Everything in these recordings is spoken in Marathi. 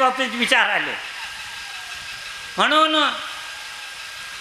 वैराग्यत्वाचे विचार आले. म्हणून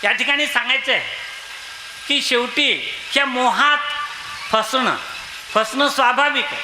या ठिकाणी सांगायचं आहे की शेवटी ह्या मोहात फसणं फसणं स्वाभाविक आहे.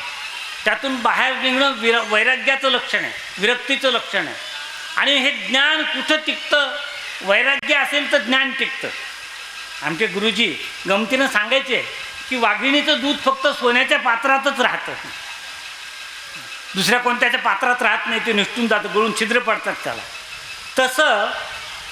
त्यातून बाहेर निघणं विर वैराग्याचं लक्षण आहे विरक्तीचं लक्षण आहे. आणि हे ज्ञान कुठं टिकतं? वैराग्य असेल तर ज्ञान टिकतं. आमचे गुरुजी गमतीनं सांगायचे की वाघिणीचं दूध फक्त सोन्याच्या पात्रातच राहतं. दुसऱ्या कोणत्याच्या पात्रात राहत नाही ते निसटून जातं गळून छिद्र पडतात त्याला. तसं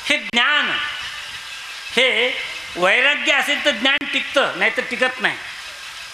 हे ज्ञान हे वैराग्य असेल तर ज्ञान टिकतं नाहीतर टिकत नाही.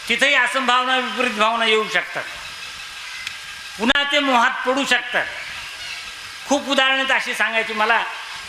तिथंही असंभावना विपरीत भावना येऊ शकतात. पुन्हा ते मोहात पडू शकतात. खूप उदाहरणं तर अशी सांगायची मला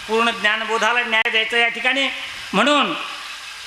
पूर्ण ज्ञानबोधाला न्याय द्यायचा या ठिकाणी. म्हणून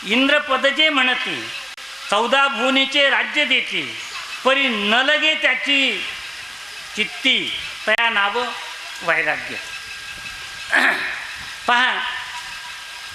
इंद्रपद जे म्हणती चौदा भुवनेचे राज्य देते परी न लगे त्याची चित्ती तया नाव वैराग्य. पहा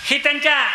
हे त्यांच्या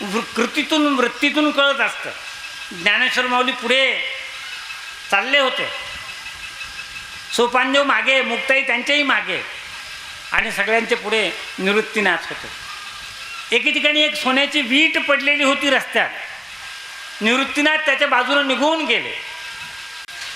वृ कृतीतून वृत्तीतून कळत असतं. ज्ञानेश्वर माऊली पुढे चालले होते. सोपानदेव मागे मुक्ताई त्यांच्याही मागे आणि सगळ्यांचे पुढे निवृत्तीनाथ होते. एके ठिकाणी एक सोन्याची वीट पडलेली होती रस्त्यात. निवृत्तीनाथ त्याच्या बाजूने निघून गेले.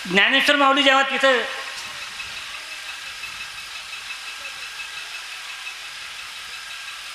ज्ञानेश्वर माऊली जेव्हा तिथं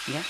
या.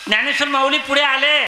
ज्ञानेश्वर माऊली पुढे आले.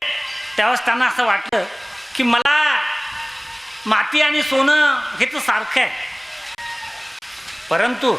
तेव्हाच त्यांना असं वाटलं की मला माती आणि सोनं हे तर सारखं आहे. परंतु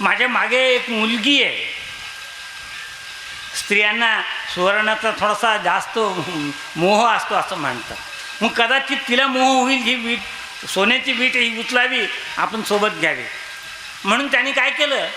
माझ्या मागे एक मुलगी आहे. स्त्रियांना सुवर्णाचा थोडासा जास्त मोह असतो असं म्हणतात. मग कदाचित तिला मोह होईल ही वीट सोन्याची वीट ही उचलावी आपण सोबत घ्यावी. म्हणून त्याने काय केलं?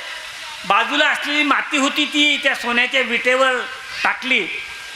बाजूला असलेली माती होती ती त्या सोन्याच्या विटेवर टाकली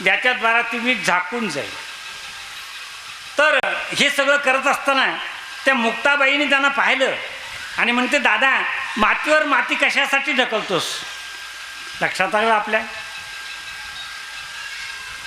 ज्याच्याद्वारा ती वीट झाकून जाईल. तर हे सगळं करत असताना त्या मुक्ताबाईने त्यांना पाहिलं आणि म्हणते दादा मातीवर माती कशासाठी ढकलतोस? लक्षात आलं आपल्या?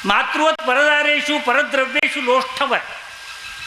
मातृवत परदारेषु परद्रव्येषु लोष्ठवत.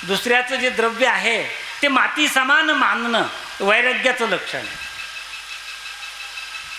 दुसऱ्याचं जे द्रव्य आहे ते माती समान मानणं वैराग्याचं लक्षण. आहे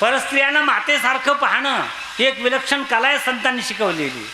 परस्त्रियांना मातेसारखं पाहणं ही एक विलक्षण कला आहे संतांनी शिकवलेली.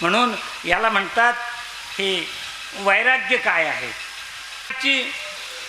म्हणून याला म्हणतात हे वैराग्य काय आहे? ची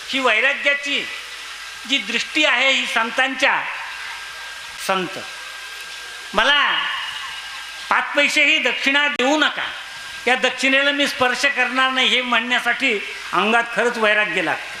ही वैराग्याची जी दृष्टी आहे ही संतांच्या संत. मला पाच पैसेही दक्षिणा देऊ नका. या दक्षिणेला मी स्पर्श करणार नाही हे म्हणण्यासाठी अंगात खरंच वैराग्य लागतं.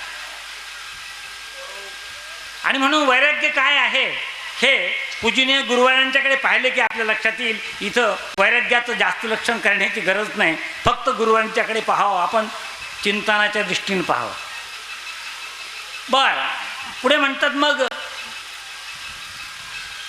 आणि म्हणून वैराग्य काय आहे? हे पूजनीय गुरुवारांच्याकडे पाहिले की आपल्या लक्षात येईल इथं वैराग्याचं जास्त लक्षण करण्याची गरज नाही. फक्त गुरुवारांच्याकडे पाहावं आपण चिंतनाच्या दृष्टीने पाहावं. बर पुढे म्हणतात मग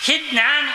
हे ज्ञान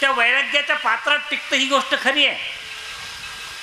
त्या वैराग्याच्या पात्रात टिकतं ही गोष्ट खरी आहे.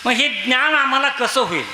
मग हे ज्ञान आम्हाला कसं होईल?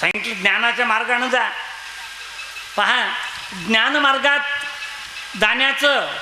सांगितलं ज्ञानाच्या मार्गानं जा. पहा ज्ञानमार्गात जाण्याचं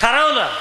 ठरवलं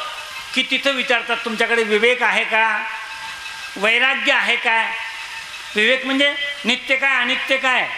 की तिथं विचारतात तुमच्याकडे विवेक आहे का? वैराग्य आहे काय विवेक म्हणजे नित्य काय अनित्य काय?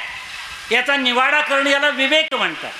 याचा निवाडा करणं याला विवेक म्हणतात.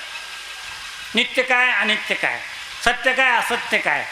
नित्य काय अनित्य काय? सत्य काय असत्य काय?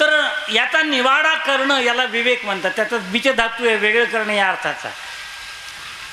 तर याचा निवाडा करणं याला विवेक म्हणतात. त्याचा बीज धातू आहे वेगळं करणं या अर्थाचा.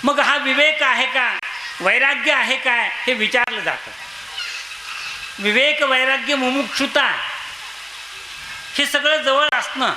मग हा विवेक आहे का? वैराग्य आहे काय हे विचारलं जातं. विवेक वैराग्य मुमुक्षुता हे सगळं जवळ असणं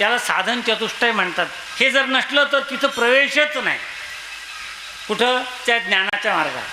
याला साधन चतुष्टय म्हणतात. हे जर नसलं तर तिथं प्रवेशच नाही. कुठं? त्या ज्ञानाच्या मार्गात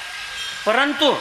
परंतु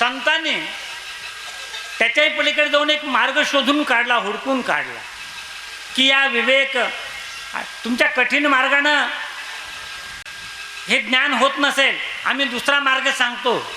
संतांनी त्याच्याही पलीकडे जाऊन एक मार्ग शोधून काढला हुडकून काढला. की या विवेक तुमच्या कठीण मार्गानं हे ज्ञान होत नसेल आम्ही दुसरा मार्ग सांगतो.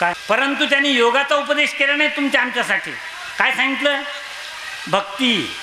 काय? परंतु त्यांनी योगाचा उपदेश केला नाही तुमच्या आमच्यासाठी. काय सांगितलं? भक्ती.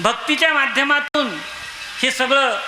भक्तीच्या माध्यमातून हे सगळं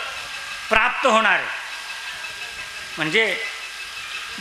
प्राप्त होणार आहे. म्हणजे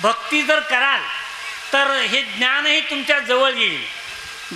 भक्ती जर कराल तर हे ज्ञानही तुमच्या जवळ येईल.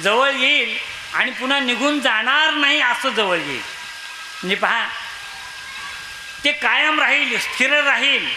जवळ येईल आणि पुन्हा निघून जाणार नाही असं जवळ येईल. म्हणजे पहा ते कायम राहील स्थिर राहील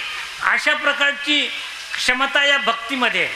अशा प्रकारची क्षमता या भक्तीमध्ये आहे.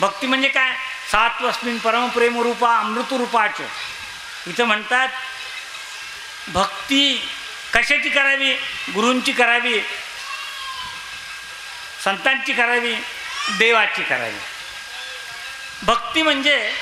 भक्ती म्हणजे काय? सात्वस्मिन परमप्रेम रूपा अमृत रूपाच. इथं म्हणतात भक्ती कशाची करावी? गुरूंची करावी? संतांची करावी? देवाची करावी? भक्ती म्हणजे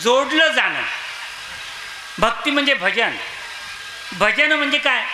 जोडलं जाणं. भक्ती म्हणजे भजन. भजन म्हणजे काय?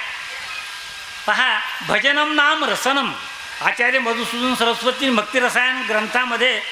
पहा भजनम नाम रसनम. आचार्य मधुसूदन सरस्वती भक्तिरसायन ग्रंथामध्ये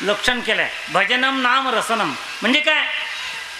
लक्षण केलं आहे भजनम नाम रसनम. म्हणजे काय?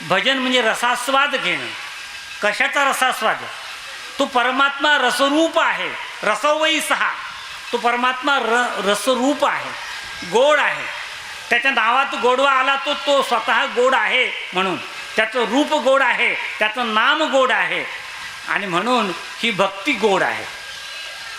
भजन म्हणजे रसास्वाद घेणं. कशाचा रसास्वाद? तो परमात्मा रसरूप आहे. रसवई सहा. तो परमात्मा र रसरूप आहे. गोड आहे. त्याच्या नावात गोडवा आला तो तो स्वतः गोड आहे म्हणून. त्याचं रूप गोड आहे त्याचं नाम गोड आहे आणि म्हणून ही भक्ती गोड आहे.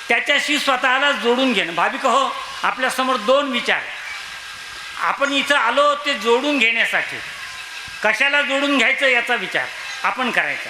त्याच्याशी स्वतःला जोडून घेणं. भाविक हो आपल्यासमोर दोन विचार. आपण इथं आलो ते जोडून घेण्यासाठी. कशाला जोडून घ्यायचं याचा विचार आपण करायचा.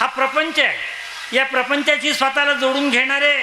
हा प्रपंच आहे. या प्रपंचाशी स्वतःला जोडून घेणारे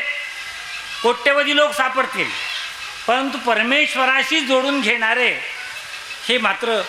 कोट्यवधी लोक सापडतील. परंतु परमेश्वराशी जोडून घेणारे हे मात्र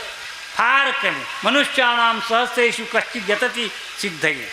फार कमी. मनुष्यानाम सहस्रेषु कश्चित जतती सिद्ध येईल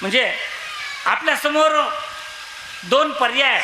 म्हणजे आपल्यासमोर दोन पर्याय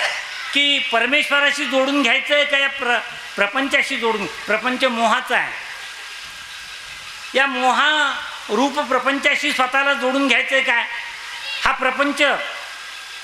की परमेश्वराशी जोडून घ्यायचं आहे का या प्र प्रपंचाशी जोडून प्रपंच मोहाचा आहे? या मोहा रूप प्रपंचाशी स्वतःला जोडून घ्यायचं आहे काय हा प्रपंच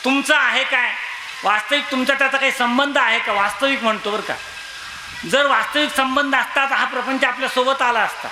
तुमचा आहे काय? वास्तविक तुमचा त्याचा काही संबंध आहे का? वास्तविक म्हणतो बरं का. जर वास्तविक संबंध असता तर हा प्रपंच आपल्यासोबत आला असता.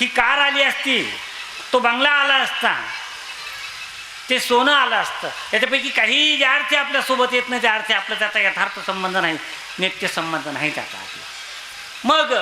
ही कार आली असती तो बंगला आला असता ते सोनं आलं असतं. याच्यापैकी काही ज्या अर्थी आपल्यासोबत येत नाही त्या अर्थी आपला त्याचा यथार्थ संबंध नाही नित्य संबंध नाही त्याचा आपला. मग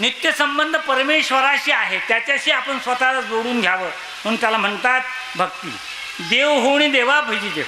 नित्य संबंध परमेश्वराशी आहे त्याच्याशी आपण स्वतःला जोडून घ्यावं म्हणून त्याला म्हणतात भक्ती. देव होऊन देवा भजी देव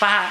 पहा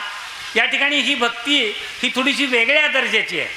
या ठिकाणी ही भक्ती ही थोडीशी वेगळ्या दर्जाची आहे.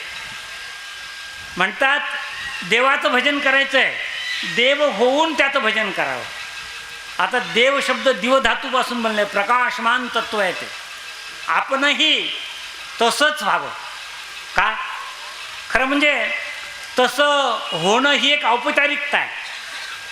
म्हणतात देवाचं भजन करायचं आहे देव होऊन त्याचं भजन करावं. आता देव शब्द दिवधातूपासून बनले प्रकाशमान तत्व आहे ते. आपणही तसंच व्हावं. का? खरं म्हणजे तसं होणं ही एक औपचारिकता आहे.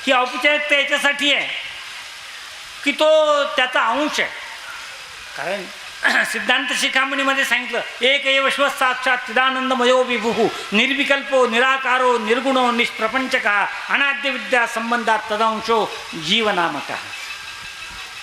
ही औपचारिकता याच्यासाठी आहे. की तो त्याचा अंश आहे. कारण सिद्धांत शिखामणीमध्ये सांगितलं एक एव श्व साक्षात चिदानंदमयो विभू निर्विकल्पो निराकारो निर्गुणो निष्प्रपंचका अनाद्य विद्या संबंधात तदांशो जीवनामका.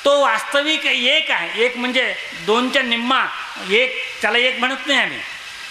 तो वास्तविक एक आहे. एक म्हणजे दोनच्या निम्मा एक त्याला एक म्हणत नाही आम्ही.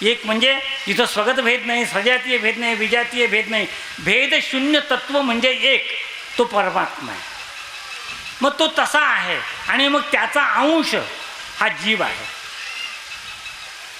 एक म्हणजे जिथं स्वगत भेद नाही सजातीय भेद नाही विजातीय भेद नाही. भेद शून्य तत्व म्हणजे एक तो परमात्मा आहे. मग तो तसा आहे आणि मग त्याचा अंश हा जीव आहे.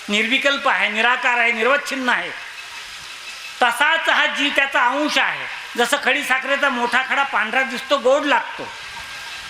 निर्विकल्प आहे निराकार आहे निर्वच्छिन्न आहे. तसाच हा जीव त्याचा अंश आहे. जसं खडी साखरेचा मोठा खडा पांढरा दिसतो गोड लागतो.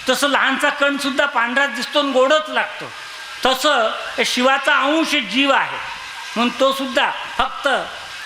तसं लहानचा कणसुद्धा पांढरा दिसतो आणि गोडच लागतो. तसं शिवाचा अंश जीव आहे. म्हणून तो सुद्धा फक्त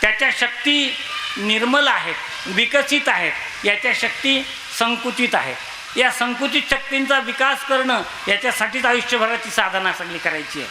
त्याच्या शक्ती निर्मल आहेत विकसित आहेत याच्या शक्ती संकुचित आहेत. या संकुचित शक्तींचा विकास करणं याच्यासाठीच आयुष्यभराची साधना सगळी करायची आहे.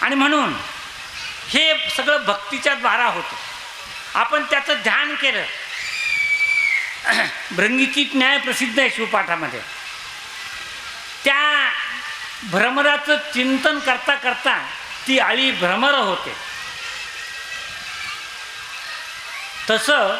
आणि म्हणून हे सगळं भक्तीच्या द्वारा होतं. आपण त्याचं ध्यान केलं. भृंगीची न्याय प्रसिद्ध आहे शिवपाठामध्ये. त्या भ्रमराचं चिंतन करता करता ती आळी भ्रमर होते. तसं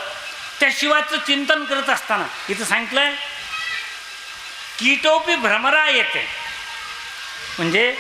त्या शिवाचं चिंतन करत असताना इथं सांगितलंय कीटोपी भ्रमरा येते. म्हणजे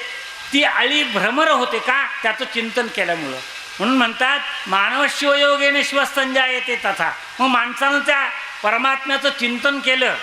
ती आळी भ्रमर होते का? त्याचं चिंतन केल्यामुळं. म्हणून म्हणतात मानव शिवयोगेने शिवसंजा येते तथा. मग माणसानं त्या परमात्म्याचं चिंतन केलं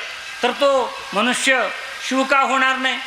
तर तो मनुष्य शिव का होणार नाही?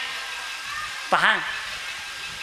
पहा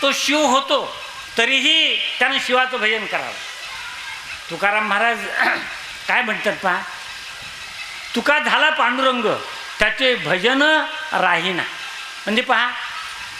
तो शिव होतो तरीही त्यानं शिवाचं भजन करावं. तुकाराम महाराज काय म्हणतात पहा? तुका झाला पांडुरंग. त्याचे भजन राहीना. म्हणजे पहा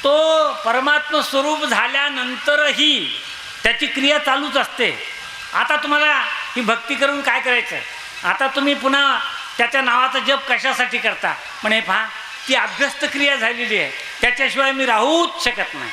तो परमात्म स्वरूप झाल्यानंतरही त्याची क्रिया चालूच असते. आता तुम्हाला ही भक्ती करून काय करायचं आता तुम्ही पुन्हा त्याच्या नावाचा जप कशासाठी करता? पण हे पहा ती अभ्यस्त क्रिया झालेली आहे. त्याच्याशिवाय मी राहूच शकत नाही.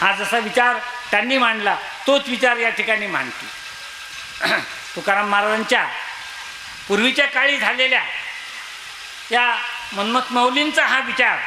हा जसा विचार त्यांनी मांडला तोच विचार या ठिकाणी मांडते तुकाराम महाराजांच्या पूर्वीच्या काळी झालेल्या या मन्मथ मौलींचा हा विचार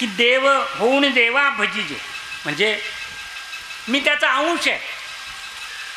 की देव होऊन देवा भजीजे. म्हणजे मी त्याचा अंश आहे.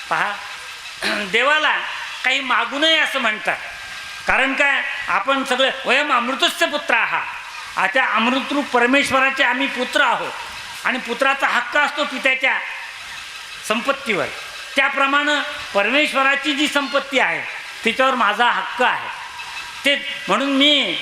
पहा देवाला काही मागू नये असं म्हणतात. कारण काय? आपण सगळे वयम अमृतस्य पुत्र आहात. आता अमृतरूप परमेश्वराचे आम्ही पुत्र आहोत. आणि पुत्राचा हक्क असतो पित्याच्या संपत्तीवर. त्याप्रमाणे परमेश्वराची जी संपत्ती आहे तिच्यावर माझा हक्क आहे. ते म्हणून मी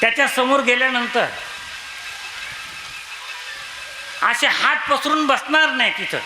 त्याच्यासमोर गेल्यानंतर असे हात पसरून बसणार नाही तिथं.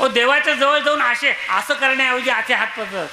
ओ देवाच्या जवळ जाऊन असे असं करण्याऐवजी असे हात पसर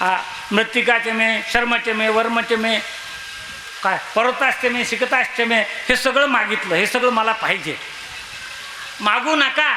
हा? मृत्तिकाचे मे शर्मचे मे वर्मचे मे काय पर्वताश्चे मे शिकताश्चे मे हे सगळं मागितलं हे सगळं मला पाहिजे. मागू नका.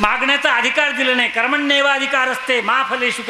मागण्याचा अधिकार दिला नाही. कर्मण्येव अधिकार असते मा फलेशु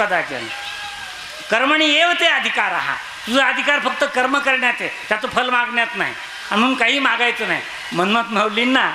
कर्मणी येव ते अधिकार. हा तुझा अधिकार फक्त कर्म करण्यात आहे. त्याचं फल मागण्यात नाही. म्हणून काही मागायचं नाही. मनमत माऊलींना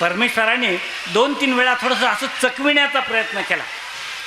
परमेश्वराने दोन तीन वेळा थोडंसं असं चकविण्याचा प्रयत्न केला.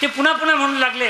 ते पुन्हा पुन्हा म्हणू लागले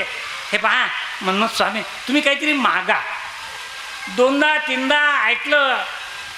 हे पहा मनमत स्वामी तुम्ही काहीतरी मागा. दोनदा तीनदा ऐकलं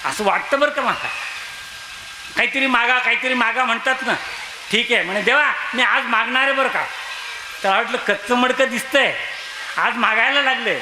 असं वाटतं बरं का मला? काहीतरी मागा काहीतरी मागा म्हणतात ना. ठीक आहे. म्हणे देवा मी आज मागणार आहे बरं का? तर वाटलं कच्चं मडकं दिसतंय. आज मागायला लागले.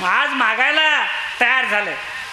मग आज मागायला तयार झालं.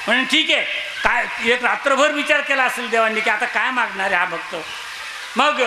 म्हणून ठीक आहे. काय एक रात्रभर विचार केला असेल देवांनी की आता काय मागणार आहे हा भक्त? मग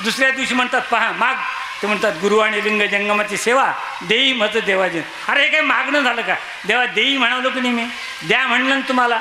दुसऱ्या दिवशी म्हणतात पहा माग. ते म्हणतात गुरु आणि लिंग जंगमाची सेवा देई मत देवाजी. अरे हे काही मागणं झालं का? देवा देई म्हणालो की नाही मी? द्या म्हणलं ना तुम्हाला.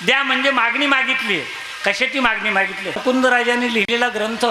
द्या म्हणजे मागणी मागितली. कशाची मागणी मागितली? मुकुंदराजांनी लिहिलेला ग्रंथ.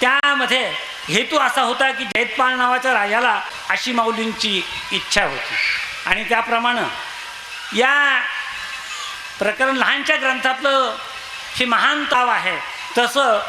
त्यामध्ये हेतू असा होता की जैतपाल नावाच्या राजाला अशी माऊलींची इच्छा होती. आणि त्याप्रमाणे या प्रकरण लहानच्या ग्रंथातलं हे महान ताव आहे. तसं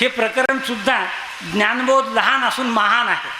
हे प्रकरणसुद्धा ज्ञानबोध लहान असून महान आहे.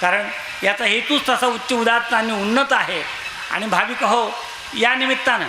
कारण याचा हेतूच तसा उच्च उदात्त आणि उन्नत आहे. आणि भाविक हो या निमित्तानं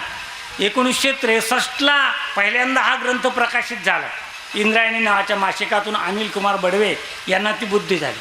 एकोणीसशे त्रेसष्टला पहिल्यांदा हा ग्रंथ प्रकाशित झाला. इंद्रायणी नावाच्या मासिकातून अनिल कुमार बडवे यांना ती बुद्धी झाली.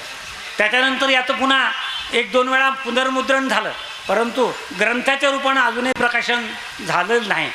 त्याच्यानंतर याचं पुन्हा एक दोन वेळा पुनर्मुद्रण झालं. परंतु ग्रंथाच्या रूपानं अजूनही प्रकाशन झालं नाही.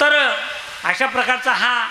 तर अशा प्रकारचा हा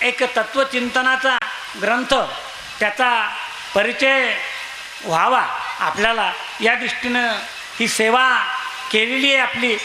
एक तत्त्वचिंतनाचा ग्रंथ त्याचा परिचय व्हावा आपल्याला या दृष्टीनं ही सेवा केलेली आहे आपली.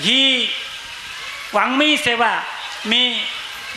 ही वाङ्मयी सेवा मी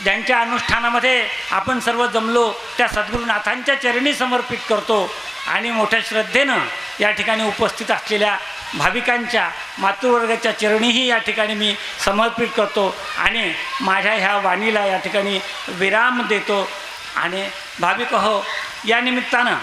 ज्यांच्या अनुष्ठानामध्ये आपण सर्व जमलो त्या सद्गुरुनाथांच्या चरणी समर्पित करतो. आणि मोठ्या श्रद्धेनं या ठिकाणी उपस्थित असलेल्या भाविकांच्या मातृवर्गाच्या चरणीही या ठिकाणी मी समर्पित करतो. आणि माझ्या ह्या वाणीला या ठिकाणी विराम देतो. आणि भाविक हो या निमित्तानं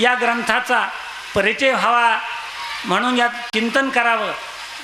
या ग्रंथाचा परिचय व्हावा म्हणून यात चिंतन करावं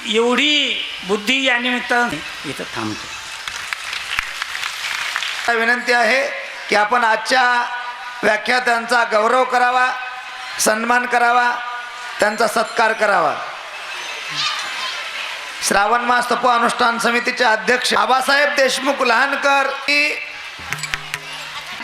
एवढी बुद्धी या निमित्तानं इथं थांबतो. विनंती आहे की आपण आजच्या व्याख्यात्यांचा गौरव करावा सन्मान करावा त्यांचा सत्कार करावा. श्रावण मास तपो अनुष्ठान समितीचे अध्यक्ष आबासाहेब देशमुख लहानकर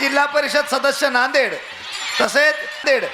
जिल्हा परिषद सदस्य नांदेड तसेच देड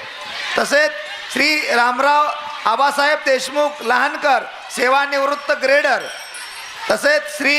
तसेच श्री रामराव आबासाहेब देशमुख लहानकर सेवानिवृत्त ग्रेडर तसेच श्री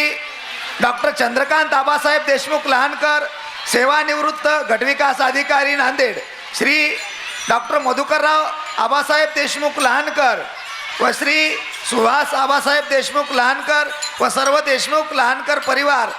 डॉक्टर चंद्रकांत आबासाहेब देशमुख लहानकर सेवानिवृत्त गटविकास अधिकारी नांदेड श्री डॉक्टर मधुकरराव आबासाहेब देशमुख लहानकर व श्री सुहास आबासाहेब देशमुख लहानकर व सर्व देशमुख लहानकर परिवार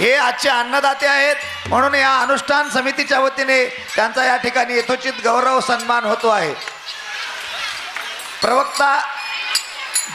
हे आजचे अन्नदाते आहेत. म्हणून या अनुष्ठान समितीच्या वतीने त्यांचा या ठिकाणी यथोचित गौरव सन्मान होतो आहे. प्रवक्ता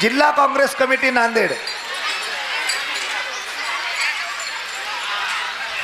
जिल्हा काँग्रेस कमिटी नांदेड.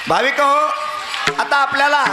भाविक हो आता आपल्याला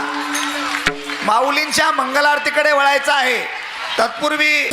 माऊलींच्या मंगलारतीकडे वळायचं आहे. तत्पूर्वी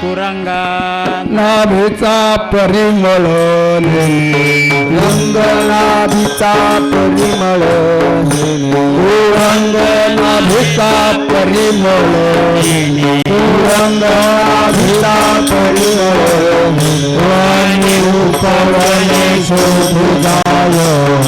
पुरंगा नाभीचा परिमळ रंग नाभीचा परिमळ रंगनाभीचा परिमळ रंगनाभीचा परिमळ वाणी उपवने शोभुदाय શિવાય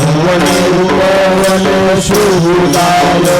વને શિવાય